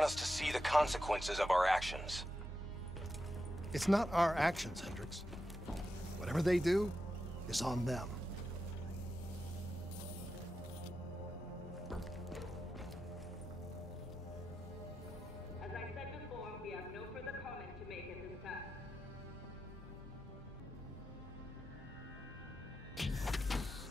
want us to see the consequences of our actions. It's not our actions, Hendricks. Whatever they do is on them. As I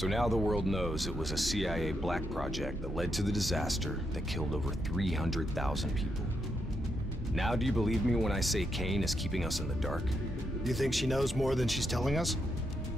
So now the world knows it was a CIA black project that led to the disaster that killed over 300,000 people. Now do you believe me when I say Kane is keeping us in the dark? Do you think she knows more than she's telling us?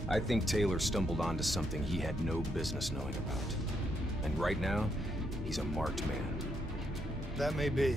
I think Taylor stumbled onto something he had no business knowing about. And right now, he's a marked man. That may be.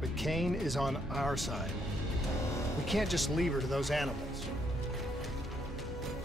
But Kane is on our side. We can't just leave her to those animals.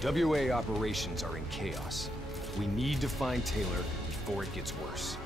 WA operations are in chaos. We need to find Taylor before it gets worse.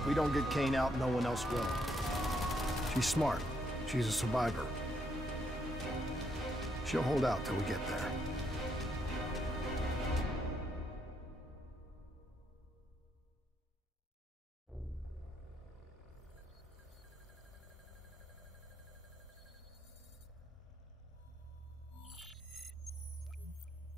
If we don't get Kane out, no one else will. She's smart. She's a survivor. She'll hold out till we get there.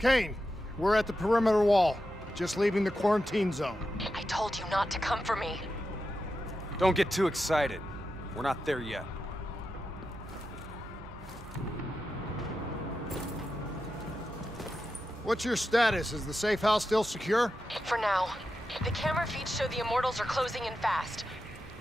Kane, we're at the perimeter wall, just leaving the quarantine zone. I told you not to come for me. Don't get too excited. We're not there yet. What's your status? Is the safe house still secure? For now. The camera feeds show the Immortals are closing in fast,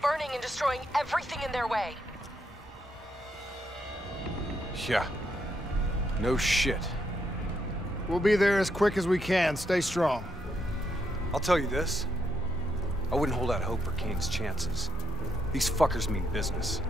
burning and destroying everything in their way. Yeah. No shit. We'll be there as quick as we can. Stay strong. I'll tell you this. I wouldn't hold out hope for Kane's chances. These fuckers mean business.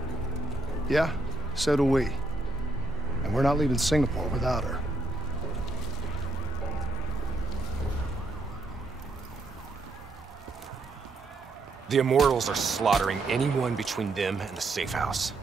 Yeah, so do we. And we're not leaving Singapore without her. The Immortals are slaughtering anyone between them and the safe house.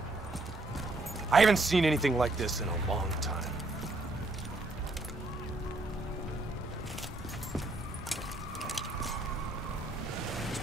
I haven't seen anything like this in a long time.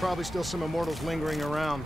Probably still some immortals lingering around.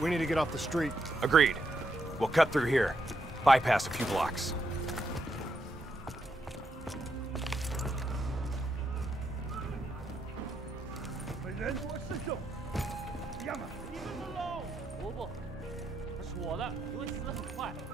We need to get off the street. Agreed. We'll cut through here. Bypass a few blocks.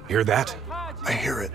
Hear that? I hear it.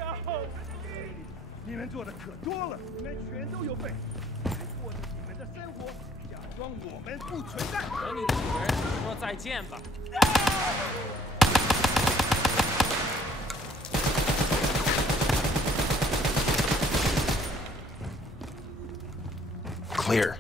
装我们不存在。和你的主人说再见吧。Clear.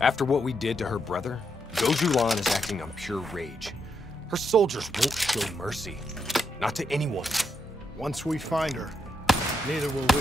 After what we did to her brother, Goh Xiulan is acting on pure rage. Her soldiers won't show mercy. Not to anyone. Once we find her, neither will we.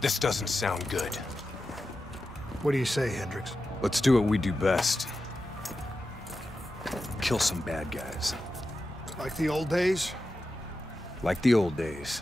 This doesn't sound good. What do you say, Hendricks? Let's do what we do best. Kill some bad guys. Like the old days? Like the old days.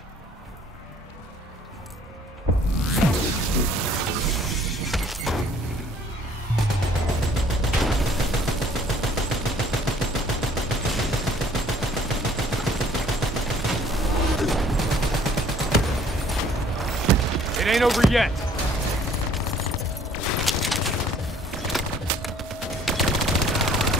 It ain't over yet.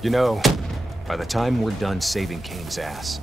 You know, by the time we're done saving Kane's ass,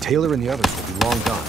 Taylor and the others will be long gone.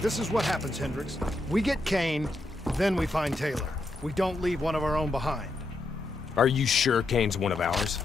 This is what happens, Hendricks. We get Kane, then we find Taylor. We don't leave one of our own behind. Are you sure Kane's one of ours?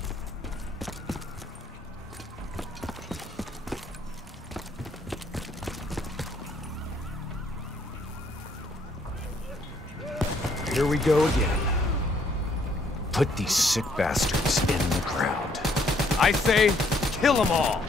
Here we go again. Put these sick bastards in the ground. I say, kill them all!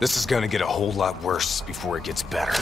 This is gonna get a whole lot worse before it gets better.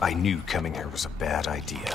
I knew coming here was a bad idea.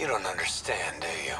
You don't understand, do you?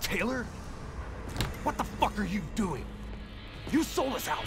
Taylor? What the fuck are you doing? You sold us out.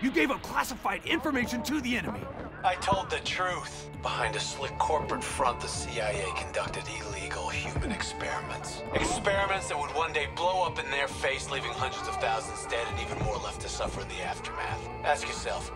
You gave up classified information to the enemy. I told the truth. Behind a slick corporate front, the CIA conducted illegal human experiments. Experiments that would one day blow up in their face, leaving hundreds of thousands dead and even more left to suffer in the aftermath. Ask yourself,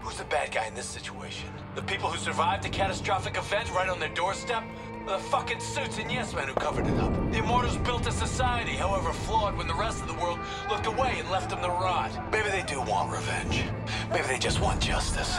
who's the bad guy in this situation? The people who survived a catastrophic event right on their doorstep? Or the fucking suits and yes men who covered it up? The Immortals built a society, however flawed, when the rest of the world looked away and left them to rot. Maybe they do want revenge. Maybe they just want justice.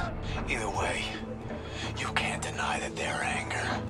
Either way, you can't deny that their anger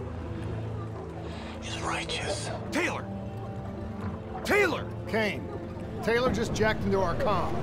is righteous. Taylor! Taylor! Kane, Taylor just jacked into our comms.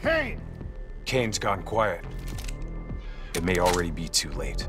Kane! Kane's gone quiet. It may already be too late.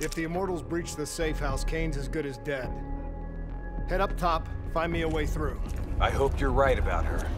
If the Immortals breach the safe house, Kane's as good as dead. Head up top, find me a way through. I hope you're right about her.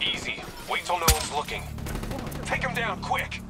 Easy. Wait till no one's looking. Take him down, quick!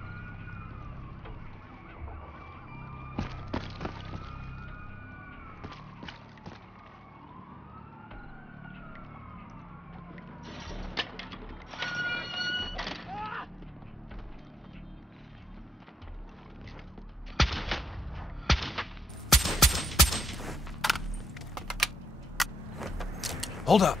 Hold up.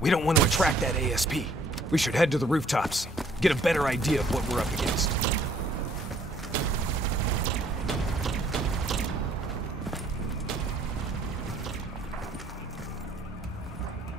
We don't want to attract that ASP. We should head to the rooftops. Get a better idea of what we're up against.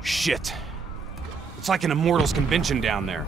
Shit. It's like an Immortals convention down there.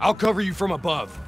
I'll cover you from above.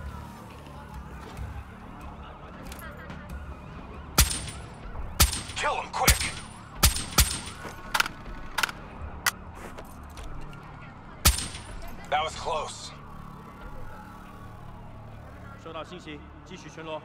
继续巡逻。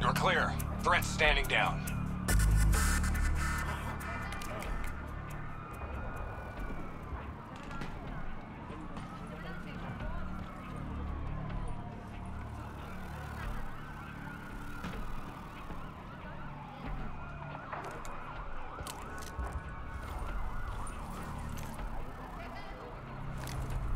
You're clear. Threat standing down.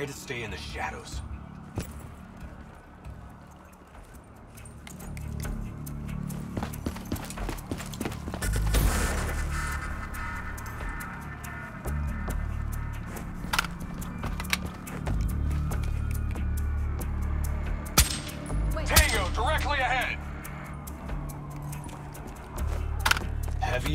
Try to stay in the shadows.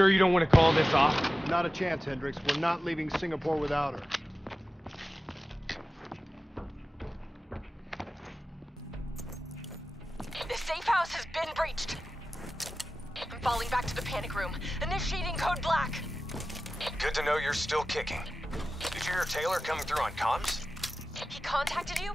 Sure you don't want to call this off? Not a chance, Hendricks. We're not leaving Singapore without her. The safe house has been breached. I'm falling back to the panic room. Initiating code black. Good to know you're still kicking. Did you hear Taylor coming through on comms? He contacted you?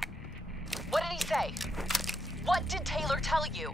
What did he say? What did Taylor tell you?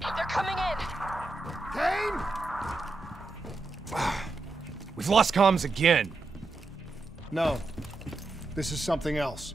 They're coming in. Kane! We've lost comms again. No. This is something else.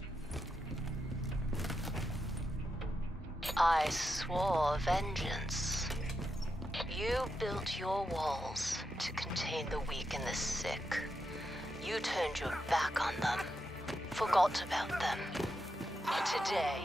I swore vengeance. You built your walls to contain the weak and the sick. You turned your back on them, forgot about them. Today,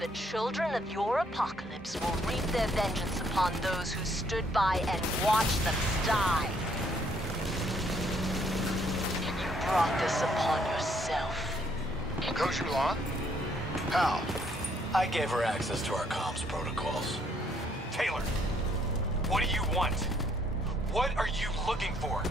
The children of your apocalypse will reap their vengeance upon those who stood by and watched them die. Brought this upon yourself. Goh Xiulan? How? I gave her access to our comms protocols. Taylor, what do you want? What are you looking for?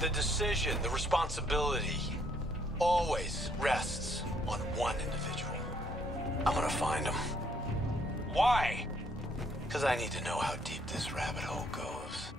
The decision, the responsibility, always rests on one individual. I'm gonna find him. Why? Because I need to know how deep this rabbit hole goes.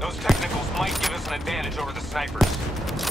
Those technicals might give us an advantage over the snipers.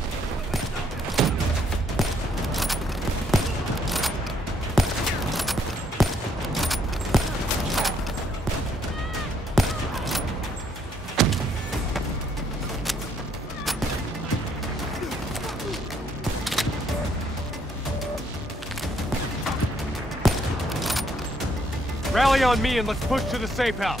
On me and let's push to the safe house.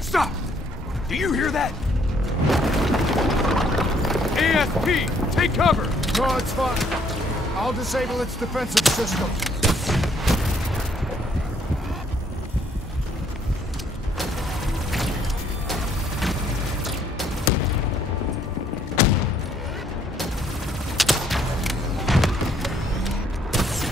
Stop! Do you hear that? ASP, take cover! No, it's fine. I'll disable its defensive system.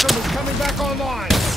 System is coming back online.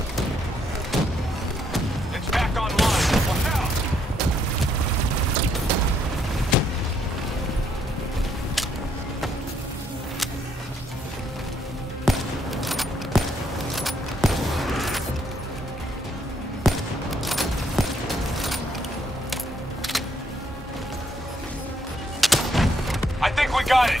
Got it.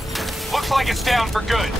Looks like it's down for good.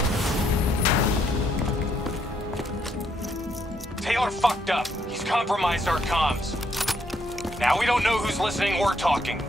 Taylor fucked up. He's compromised our comms. Now we don't know who's listening or talking.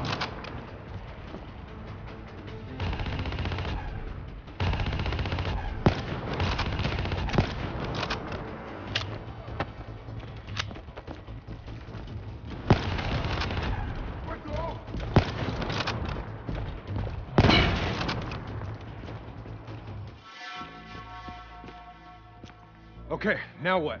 Okay, now what?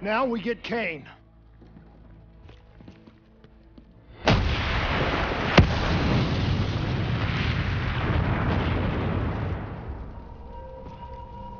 Now we get Kane.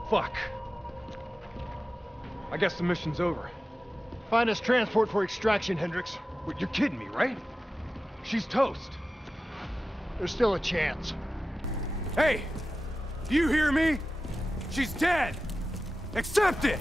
Fuck. I guess the mission's over. Find us transport for extraction, Hendricks. Wait, you're kidding me, right? She's toast. There's still a chance. Hey! Do you hear me? She's dead! Accept it!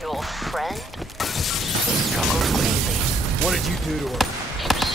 Your friend? Struggled greatly. What did you do to her?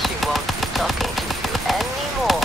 She won't be talking to you anymore.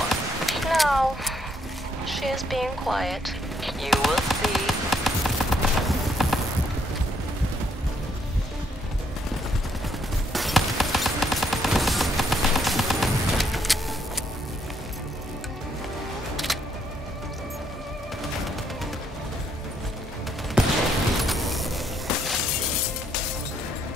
Now, she is being quiet. You will see.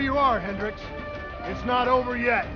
You are, Hendricks. It's not over yet.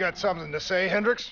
Got something to say, Hendricks?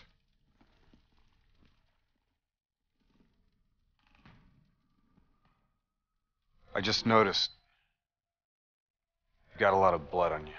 I just noticed. You got a lot of blood on you.